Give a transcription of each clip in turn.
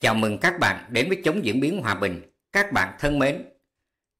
Chào mừng các bạn đến với chống diễn biến hòa bình. Các bạn thân mến,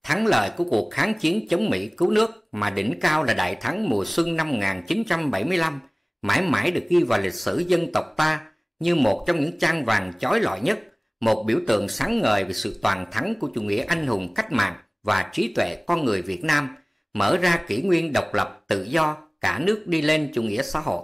thắng lợi của cuộc kháng chiến chống Mỹ cứu nước mà đỉnh cao là đại thắng mùa xuân năm 1975 mãi mãi được ghi vào lịch sử dân tộc ta như một trong những trang vàng chói lọi nhất, một biểu tượng sáng ngời về sự toàn thắng của chủ nghĩa anh hùng cách mạng và trí tuệ con người Việt Nam, mở ra kỷ nguyên độc lập tự do, cả nước đi lên chủ nghĩa xã hội.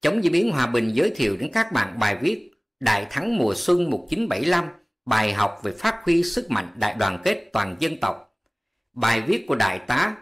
Chống diễn biến hòa bình giới thiệu đến các bạn bài viết Đại thắng mùa xuân 1975, bài học về phát huy sức mạnh đại đoàn kết toàn dân tộc. Bài viết của Đại tá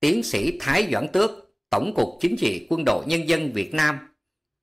Tiến sĩ Thái Doãn Tước, Tổng cục Chính trị Quân đội Nhân dân Việt Nam,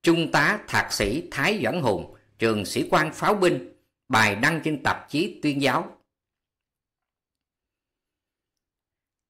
Trung tá Thạc sĩ Thái Doãn Hùng, trường sĩ quan pháo binh, bài đăng trên tạp chí Tuyên giáo.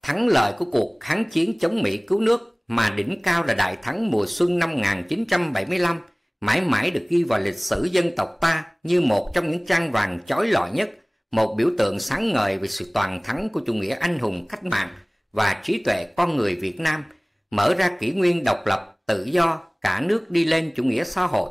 Thắng lợi của cuộc kháng chiến chống Mỹ cứu nước mà đỉnh cao là đại thắng mùa xuân năm 1975 mãi mãi được ghi vào lịch sử dân tộc ta như một trong những trang vàng chói lọi nhất, một biểu tượng sáng ngời về sự toàn thắng của chủ nghĩa anh hùng cách mạng và trí tuệ con người Việt Nam, mở ra kỷ nguyên độc lập, tự do, cả nước đi lên chủ nghĩa xã hội,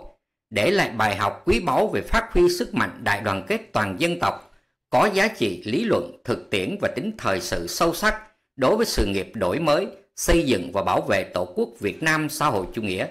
để lại bài học quý báu về phát huy sức mạnh đại đoàn kết toàn dân tộc, có giá trị lý luận, thực tiễn và tính thời sự sâu sắc đối với sự nghiệp đổi mới, xây dựng và bảo vệ Tổ quốc Việt Nam xã hội chủ nghĩa.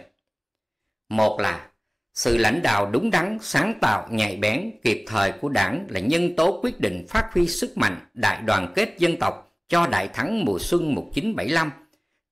Một là sự lãnh đạo đúng đắn, sáng tạo, nhạy bén, kịp thời của đảng là nhân tố quyết định phát huy sức mạnh đại đoàn kết dân tộc cho đại thắng mùa xuân 1975,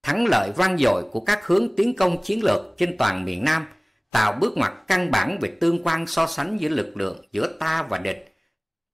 thắng lợi vang dội của các hướng tiến công chiến lược trên toàn miền Nam, tạo bước ngoặt căn bản về tương quan so sánh giữa lực lượng giữa ta và địch.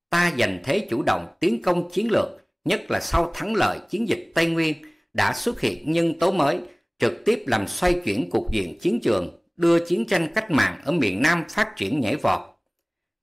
Ta giành thế chủ động tiến công chiến lược, nhất là sau thắng lợi chiến dịch Tây Nguyên, đã xuất hiện nhân tố mới, trực tiếp làm xoay chuyển cục diện chiến trường đưa chiến tranh cách mạng ở miền Nam phát triển nhảy vọt.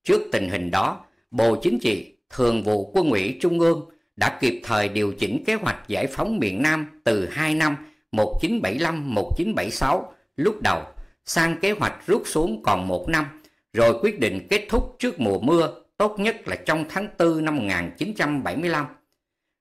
Trước tình hình đó, Bộ Chính trị, Thường vụ Quân ủy Trung ương đã kịp thời điều chỉnh kế hoạch giải phóng miền Nam từ 2 năm 1975-1976 lúc đầu sang kế hoạch rút xuống còn một năm, rồi quyết định kết thúc trước mùa mưa, tốt nhất là trong tháng 4 năm 1975.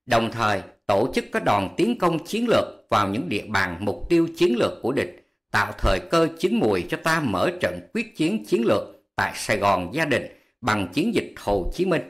Đồng thời, tổ chức các đòn tiến công chiến lược vào những địa bàn mục tiêu chiến lược của địch tạo thời cơ chín mùi cho ta mở trận quyết chiến chiến lược tại Sài Gòn gia đình bằng chiến dịch Hồ Chí Minh.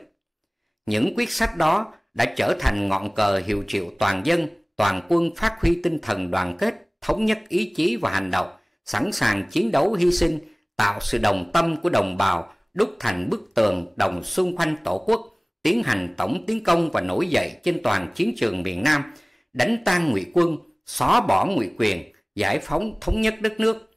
Những quyết sách đó đã trở thành ngọn cờ hiệu triệu toàn dân, toàn quân phát huy tinh thần đoàn kết, thống nhất ý chí và hành động, sẵn sàng chiến đấu hy sinh, tạo sự đồng tâm của đồng bào, đúc thành bức tường đồng xung quanh tổ quốc, tiến hành tổng tiến công và nổi dậy trên toàn chiến trường miền Nam, đánh tan ngụy quân, xóa bỏ ngụy quyền, giải phóng thống nhất đất nước.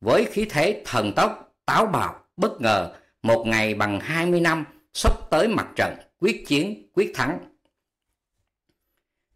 Với khí thế thần tốc, táo bạo, bất ngờ, một ngày bằng 20 năm sắp tới mặt trận, quyết chiến, quyết thắng.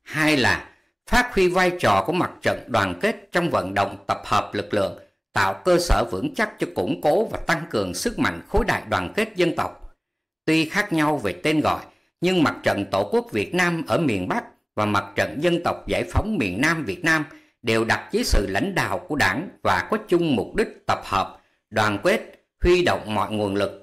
Hai là phát huy vai trò của mặt trận đoàn kết trong vận động tập hợp lực lượng, tạo cơ sở vững chắc cho củng cố và tăng cường sức mạnh khối đại đoàn kết dân tộc. Tuy khác nhau về tên gọi, nhưng mặt trận Tổ quốc Việt Nam ở miền Bắc và mặt trận dân tộc giải phóng miền Nam Việt Nam – đều đặt dưới sự lãnh đạo của đảng và có chung mục đích tập hợp, đoàn kết, huy động mọi nguồn lực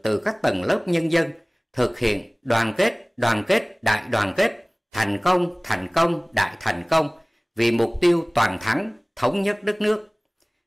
từ các tầng lớp nhân dân, thực hiện đoàn kết, đoàn kết, đại đoàn kết, thành công, thành công, đại thành công, vì mục tiêu toàn thắng, thống nhất đất nước.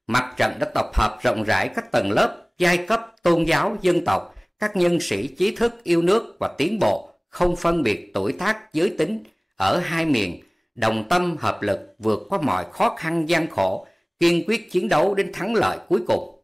Mặt trận đã tập hợp rộng rãi các tầng lớp, giai cấp, tôn giáo, dân tộc, các nhân sĩ trí thức yêu nước và tiến bộ, không phân biệt tuổi tác, giới tính, ở hai miền đồng tâm hợp lực vượt qua mọi khó khăn gian khổ, kiên quyết chiến đấu đến thắng lợi cuối cùng.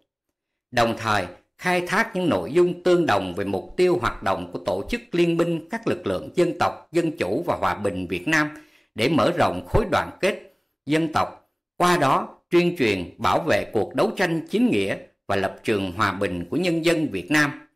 Đồng thời, khai thác những nội dung tương đồng về mục tiêu hoạt động của tổ chức liên minh các lực lượng dân tộc, dân chủ và hòa bình Việt Nam để mở rộng khối đoàn kết dân tộc, qua đó tuyên truyền bảo vệ cuộc đấu tranh chính nghĩa và lập trường hòa bình của nhân dân Việt Nam.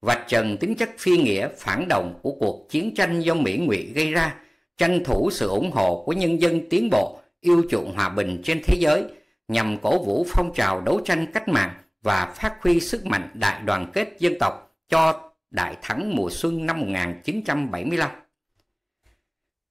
Vạch trần tính chất phi nghĩa phản động của cuộc chiến tranh do Mỹ ngụy gây ra tranh thủ sự ủng hộ của nhân dân tiến bộ, yêu chuộng hòa bình trên thế giới nhằm cổ vũ phong trào đấu tranh cách mạng và phát huy sức mạnh đại đoàn kết dân tộc cho đại thắng mùa xuân năm 1975.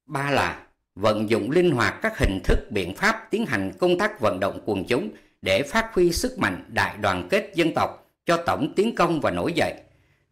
Ba là vận dụng linh hoạt các hình thức biện pháp tiến hành công tác vận động quần chúng để phát huy sức mạnh đại đoàn kết dân tộc cho tổng tiến công và nổi dậy.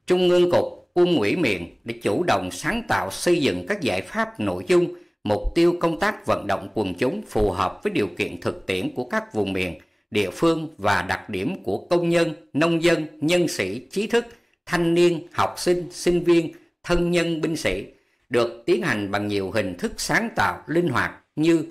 Trung ương cục quân ủy miền để chủ động sáng tạo xây dựng các giải pháp nội dung, mục tiêu công tác vận động quần chúng phù hợp với điều kiện thực tiễn của các vùng miền, địa phương và đặc điểm của công nhân, nông dân, nhân sĩ, trí thức, thanh niên, học sinh, sinh viên, thân nhân binh sĩ được tiến hành bằng nhiều hình thức sáng tạo, linh hoạt như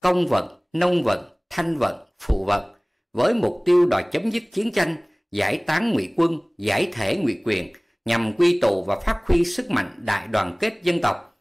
công vận, nông vận, thanh vận, phụ vận với mục tiêu đòi chấm dứt chiến tranh, giải tán ngụy quân, giải thể ngụy quyền nhằm quy tụ và phát huy sức mạnh đại đoàn kết dân tộc.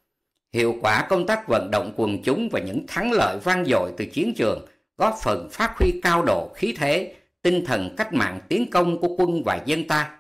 Hiệu quả công tác vận động quần chúng và những thắng lợi vang dội từ chiến trường góp phần phát huy cao độ khí thế, tinh thần cách mạng tiến công của quân và dân ta,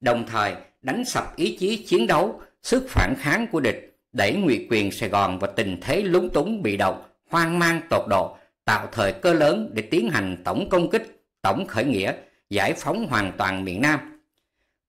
đồng thời đánh sập ý chí chiến đấu, sức phản kháng của địch, đẩy ngụy quyền Sài Gòn vào tình thế lúng túng bị động, hoang mang tột độ, tạo thời cơ lớn để tiến hành tổng công kích, tổng khởi nghĩa, giải phóng hoàn toàn miền Nam.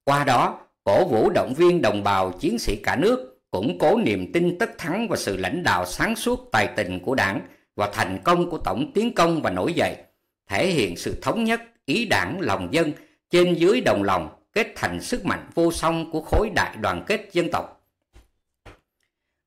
Qua đó, cổ vũ động viên đồng bào chiến sĩ cả nước, củng cố niềm tin tất thắng và sự lãnh đạo sáng suốt tài tình của đảng và thành công của tổng tiến công và nổi dậy, thể hiện sự thống nhất, ý đảng, lòng dân trên dưới đồng lòng kết thành sức mạnh vô song của khối đại đoàn kết dân tộc.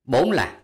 Bốn là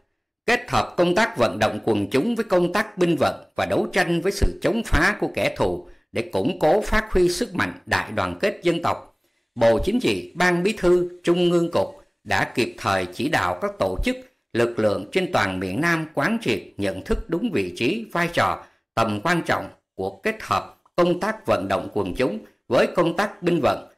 kết hợp công tác vận động quần chúng với công tác binh vận và đấu tranh với sự chống phá của kẻ thù để củng cố phát huy sức mạnh đại đoàn kết dân tộc. Bộ Chính trị, Ban Bí thư, Trung ương Cục đã kịp thời chỉ đạo các tổ chức, lực lượng trên toàn miền Nam quán triệt nhận thức đúng vị trí, vai trò, tầm quan trọng của kết hợp công tác vận động quần chúng với công tác binh vận,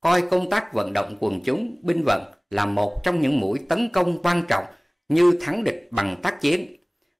coi công tác vận động quần chúng, binh vận là một trong những mũi tấn công quan trọng như thắng địch bằng tác chiến,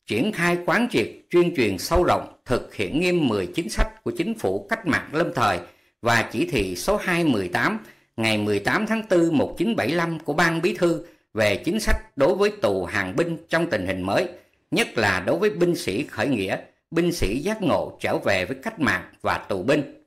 triển khai quán triệt, tuyên truyền sâu rộng, thực hiện nghiêm 10 chính sách của chính phủ cách mạng lâm thời và chỉ thị số 218 ngày 18 tháng 4 1975 của Ban Bí thư về chính sách đối với tù hàng binh trong tình hình mới, nhất là đối với binh sĩ khởi nghĩa, binh sĩ giác ngộ trở về với cách mạng và tù binh.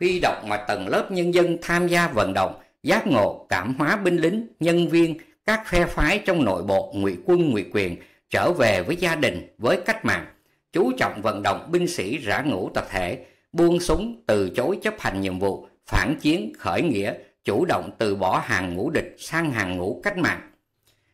Huy động mà tầng lớp nhân dân tham gia vận động, giác ngộ, cảm hóa binh lính, nhân viên, các phe phái trong nội bộ ngụy quân ngụy quyền trở về với gia đình với cách mạng chú trọng vận động binh sĩ rã ngũ tập thể buông súng từ chối chấp hành nhiệm vụ phản chiến khởi nghĩa chủ động từ bỏ hàng ngũ địch sang hàng ngũ cách mạng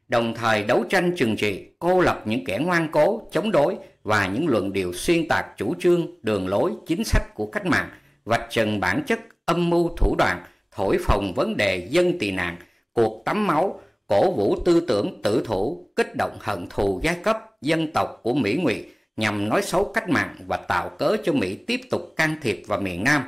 đồng thời đấu tranh trừng trị cô lập những kẻ ngoan cố chống đối và những luận điệu xuyên tạc chủ trương đường lối chính sách của cách mạng vạch trần bản chất âm mưu thủ đoạn thổi phồng vấn đề dân tị nạn cuộc tắm máu cổ vũ tư tưởng tử thủ, kích động hận thù giai cấp, dân tộc của Mỹ ngụy nhằm nói xấu cách mạng và tạo cớ cho Mỹ tiếp tục can thiệp vào miền Nam.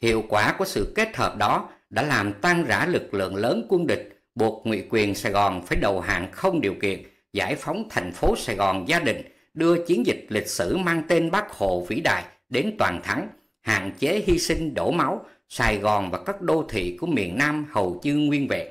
Hiệu quả của sự kết hợp đó đã làm tan rã lực lượng lớn quân địch, buộc ngụy quyền Sài Gòn phải đầu hàng không điều kiện, giải phóng thành phố Sài Gòn gia đình, đưa chiến dịch lịch sử mang tên Bác Hồ vĩ đại đến toàn thắng, hạn chế hy sinh đổ máu, Sài Gòn và các đô thị của miền Nam hầu như nguyên vẹn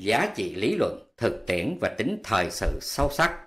giá trị lý luận, thực tiễn và tính thời sự sâu sắc.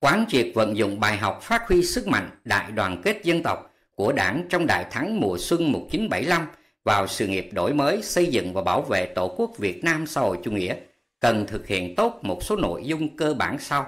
Quán triệt vận dụng bài học phát huy sức mạnh đại đoàn kết dân tộc của đảng trong đại thắng mùa xuân 1975 vào sự nghiệp đổi mới, xây dựng và bảo vệ Tổ quốc Việt Nam xã hội chủ nghĩa cần thực hiện tốt một số nội dung cơ bản sau.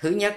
Thứ nhất,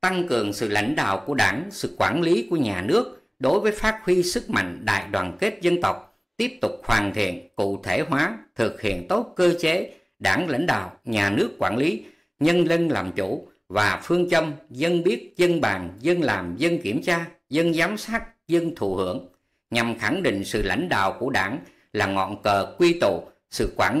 tăng cường sự lãnh đạo của đảng, sự quản lý của nhà nước đối với phát huy sức mạnh đại đoàn kết dân tộc tiếp tục hoàn thiện, cụ thể hóa, thực hiện tốt cơ chế đảng lãnh đạo, nhà nước quản lý, nhân dân làm chủ và phương châm dân biết, dân bàn, dân làm, dân kiểm tra, dân giám sát, dân thụ hưởng nhằm khẳng định sự lãnh đạo của đảng là ngọn cờ quy tụ, sự quản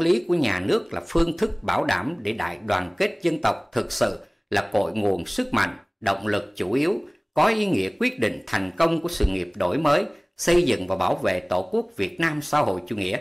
lý của nhà nước là phương thức bảo đảm để đại đoàn kết dân tộc thực sự là cội nguồn sức mạnh, động lực chủ yếu, có ý nghĩa quyết định thành công của sự nghiệp đổi mới, xây dựng và bảo vệ Tổ quốc Việt Nam xã hội chủ nghĩa.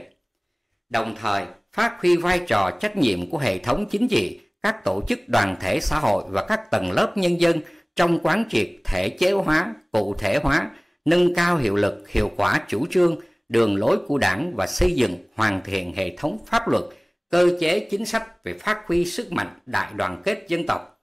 Đồng thời, phát huy vai trò trách nhiệm của hệ thống chính trị, các tổ chức đoàn thể xã hội và các tầng lớp nhân dân trong quán triệt thể chế hóa, cụ thể hóa, nâng cao hiệu lực, hiệu quả chủ trương, đường lối của đảng và xây dựng hoàn thiện hệ thống pháp luật, cơ chế chính sách về phát huy sức mạnh đại đoàn kết dân tộc.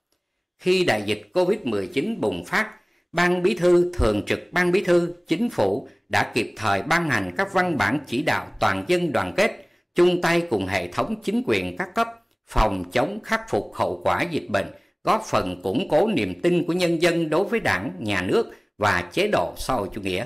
Khi đại dịch COVID-19 bùng phát, Ban Bí thư, Thường trực Ban Bí thư, Chính phủ đã kịp thời ban hành các văn bản chỉ đạo toàn dân đoàn kết, chung tay cùng hệ thống chính quyền các cấp phòng chống khắc phục hậu quả dịch bệnh, góp phần củng cố niềm tin của nhân dân đối với đảng, nhà nước và chế độ xã hội chủ nghĩa.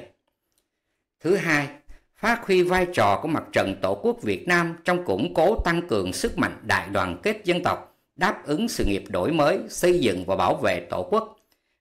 Thứ hai, phát huy vai trò của mặt trận Tổ quốc Việt Nam trong củng cố tăng cường sức mạnh đại đoàn kết dân tộc, đáp ứng sự nghiệp đổi mới, xây dựng và bảo vệ Tổ quốc.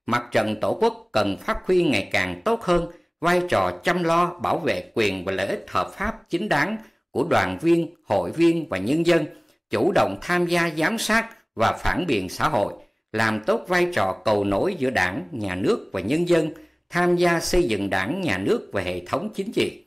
Mặt trận Tổ quốc cần phát huy ngày càng tốt hơn vai trò chăm lo bảo vệ quyền và lợi ích hợp pháp chính đáng của đoàn viên, hội viên và nhân dân, chủ động tham gia giám sát và phản biện xã hội, làm tốt vai trò cầu nối giữa đảng, nhà nước và nhân dân, tham gia xây dựng đảng, nhà nước và hệ thống chính trị,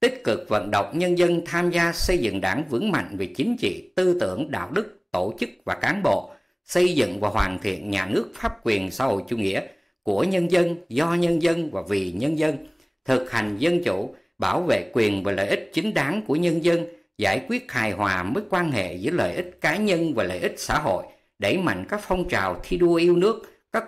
tích cực vận động nhân dân tham gia xây dựng đảng vững mạnh về chính trị, tư tưởng, đạo đức, tổ chức và cán bộ, xây dựng và hoàn thiện nhà nước pháp quyền xã hội chủ nghĩa của nhân dân, do nhân dân và vì nhân dân, thực hành dân chủ, bảo vệ quyền và lợi ích chính đáng của nhân dân, giải quyết hài hòa mối quan hệ giữa lợi ích cá nhân và lợi ích xã hội, đẩy mạnh các phong trào thi đua yêu nước, các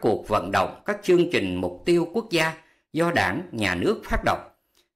cuộc vận động, các chương trình mục tiêu quốc gia do đảng, nhà nước phát động.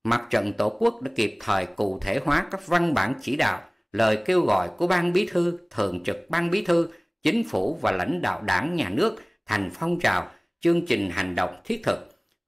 Mặt trận Tổ quốc đã kịp thời cụ thể hóa các văn bản chỉ đạo, lời kêu gọi của Ban Bí thư, Thường trực Ban Bí thư, Chính phủ và lãnh đạo đảng nhà nước thành phong trào, chương trình hành động thiết thực,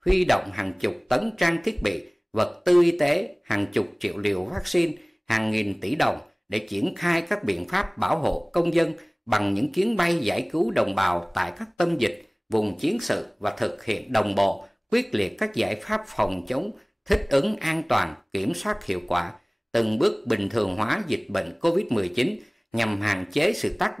huy động hàng chục tấn trang thiết bị, vật tư y tế, hàng chục triệu liều vaccine, hàng nghìn tỷ đồng để triển khai các biện pháp bảo hộ công dân bằng những chuyến bay giải cứu đồng bào tại các tâm dịch, vùng chiến sự và thực hiện đồng bộ, quyết liệt các giải pháp phòng chống, thích ứng an toàn, kiểm soát hiệu quả, từng bước bình thường hóa dịch bệnh COVID-19 nhằm hạn chế sự tác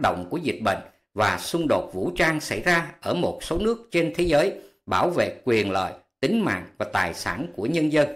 động của dịch bệnh và xung đột vũ trang xảy ra ở một số nước trên thế giới, bảo vệ quyền lợi, tính mạng và tài sản của nhân dân.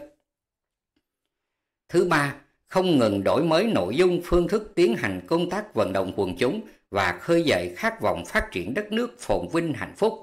Thứ ba, không ngừng đổi mới nội dung phương thức tiến hành công tác vận động quần chúng và khơi dậy khát vọng phát triển đất nước phồn vinh hạnh phúc.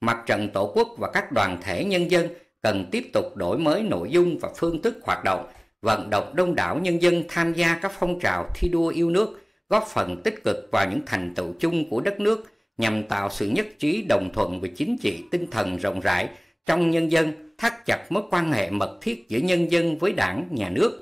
Mặt trận Tổ quốc và các đoàn thể nhân dân cần tiếp tục đổi mới nội dung và phương thức hoạt động, vận động đông đảo nhân dân tham gia các phong trào thi đua yêu nước, góp phần tích cực vào những thành tựu chung của đất nước nhằm tạo sự nhất trí đồng thuận về chính trị tinh thần rộng rãi trong nhân dân, thắt chặt mối quan hệ mật thiết giữa nhân dân với đảng, nhà nước.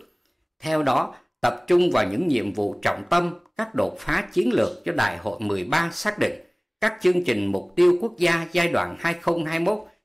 Theo đó, tập trung vào những nhiệm vụ trọng tâm, các đột phá chiến lược cho Đại hội 13 xác định, các chương trình mục tiêu quốc gia giai đoạn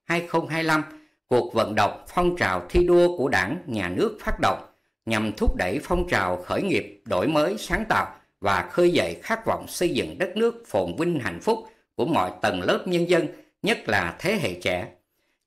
2021-2025, cuộc vận động phong trào thi đua của đảng, nhà nước phát động nhằm thúc đẩy phong trào khởi nghiệp, đổi mới, sáng tạo, và khơi dậy khát vọng xây dựng đất nước phồn vinh hạnh phúc của mọi tầng lớp nhân dân, nhất là thế hệ trẻ.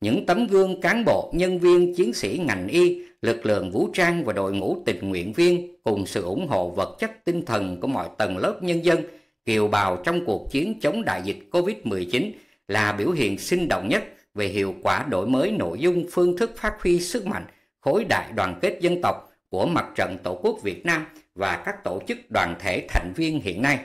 Những tấm gương cán bộ, nhân viên, chiến sĩ ngành y, lực lượng vũ trang và đội ngũ tình nguyện viên cùng sự ủng hộ vật chất tinh thần của mọi tầng lớp nhân dân kiều bào trong cuộc chiến chống đại dịch COVID-19 là biểu hiện sinh động nhất về hiệu quả đổi mới nội dung phương thức phát huy sức mạnh khối đại đoàn kết dân tộc của mặt trận Tổ quốc Việt Nam và các tổ chức đoàn thể thành viên hiện nay.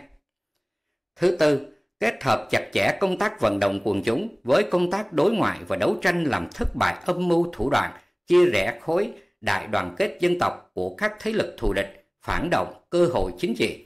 Thứ tư, kết hợp chặt chẽ công tác vận động quần chúng với công tác đối ngoại và đấu tranh làm thất bại âm mưu thủ đoạn, chia rẽ khối đại đoàn kết dân tộc của các thế lực thù địch, phản động, cơ hội chính trị.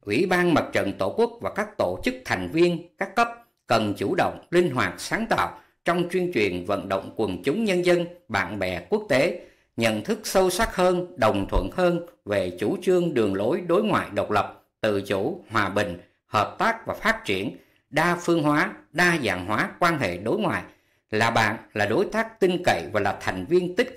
Ủy ban Mặt trận Tổ quốc và các tổ chức thành viên các cấp cần chủ động, linh hoạt, sáng tạo trong tuyên truyền vận động quần chúng nhân dân, bạn bè quốc tế nhận thức sâu sắc hơn, đồng thuận hơn về chủ trương đường lối đối ngoại độc lập, tự chủ, hòa bình, hợp tác và phát triển, đa phương hóa, đa dạng hóa quan hệ đối ngoại, là bạn, là đối tác tin cậy và là thành viên tích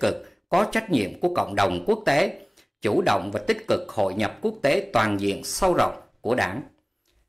cực, có trách nhiệm của cộng đồng quốc tế, chủ động và tích cực hội nhập quốc tế toàn diện sâu rộng của đảng.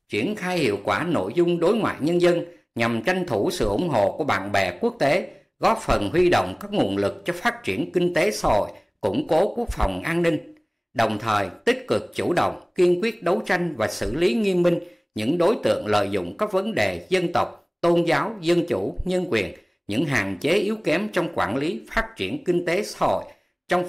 Triển khai hiệu quả nội dung đối ngoại nhân dân nhằm tranh thủ sự ủng hộ của bạn bè quốc tế, góp phần huy động các nguồn lực cho phát triển kinh tế xã hội, củng cố quốc phòng an ninh, đồng thời tích cực chủ động, kiên quyết đấu tranh và xử lý nghiêm minh những đối tượng lợi dụng các vấn đề dân tộc, tôn giáo, dân chủ, nhân quyền, những hạn chế yếu kém trong quản lý phát triển kinh tế xã hội, trong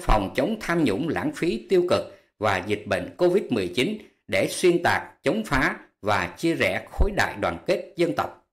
phòng chống tham nhũng lãng phí tiêu cực và dịch bệnh COVID-19 để xuyên tạc, chống phá và chia rẽ khối đại đoàn kết dân tộc.